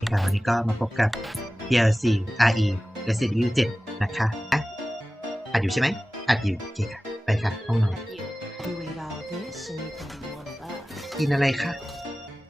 นี่ค่ะวันนี้ก็มาพบกับ DLC RE Resident Evil 7 นะคะอะอัดอยู่ใช่ไหมอัดอยู่โอเคค่ะ ไปค่ะห้องนอน You eat all this and you can be one of us. กินอะไรคะ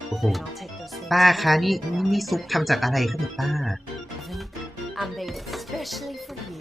โอ้โห And I'll take those things ป้า out คะ of นี่ the นี่นี่ซุปทำจากอะไรคะเนี่ยป้า oven. I made it specially for you.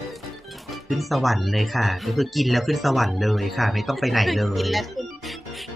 ขึ้นสวรรค์เลยค่ะ ก็คือกินแล้วขึ้นสวรรค์เลยค่ะ ไม่ต้องไปไหนเลกิยนแล้วขึ้น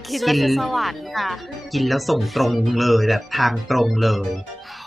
กินแล้วขึ้นสวรรค์ค่ะ กินแล้วส่งตรงเลยแบบทางตรงเลย Oh, something ain't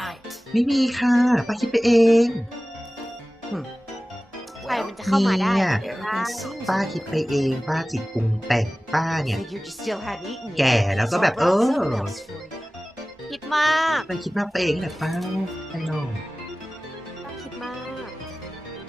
right. ไม่มีค่ะป้าคิดไปเองใครมันจะเข้ามาได้เนี่ย everything seems ป้าคิดไปเอง ป้าจิตปรุงแต่งป้าเนี่ย Figured you still had eaten yet. แก่แล้วก็แบบ So I brought เออ something else for you. คิดมากไปคิดมากไปเองแหละป้าไปหน่อยต้องคิดมาก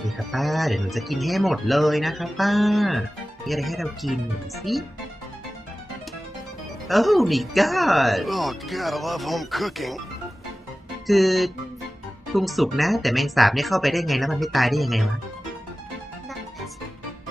นี่ค่ะป้า เดี๋ยวหนูจะกินให้หมดเลยนะคะป้ามีอะไรให้เรากินดูสิโอ้มีก้า Oh, God, I love home cooking. คือปรุงสุกนะ แต่แมงสาบเนี่ยเข้าไปได้ไงแล้วมันไม่ตายได้ยังไงวะนั่นน่ะสิ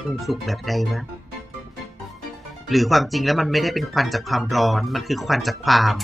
ปรุงสุกแบบใดวะหรือความจริงแล้วมันไม่ได้เป็นควันจากความร้อน มันคือควันจากความ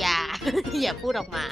อย่า อย่าพูดออกมา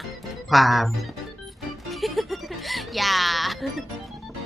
ความ อย่า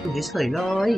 อยู่เฉยๆเลย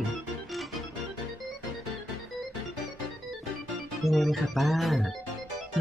ยังไงคะป้า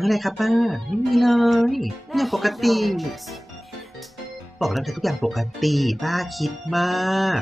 อะไรคะป้าไม่มีเลยเนี่ย Now ปกติ hold on just a minute. บอกแล้วแต่ทุกอย่างปกติป้าคิดมาก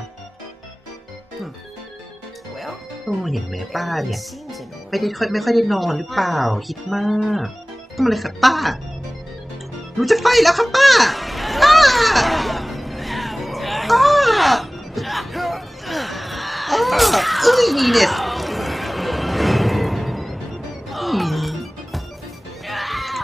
Well, โอ้เห็นไหมป้า everything เนี่ย seems in order. ไม่ได้ค่อยไม่ค่อยได้นอนหรือเปล่า คิดมากทำอะไรครับป้าหนูจะไฟแล้วครับป้าป้าป้าอ้าเอ้ยนี่เนี่ย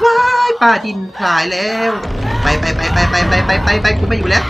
อืมว้ายป่าดินพลายแล้ว ไปไปไปไปไปไปไปไปไปคุณมาอยู่แล้ว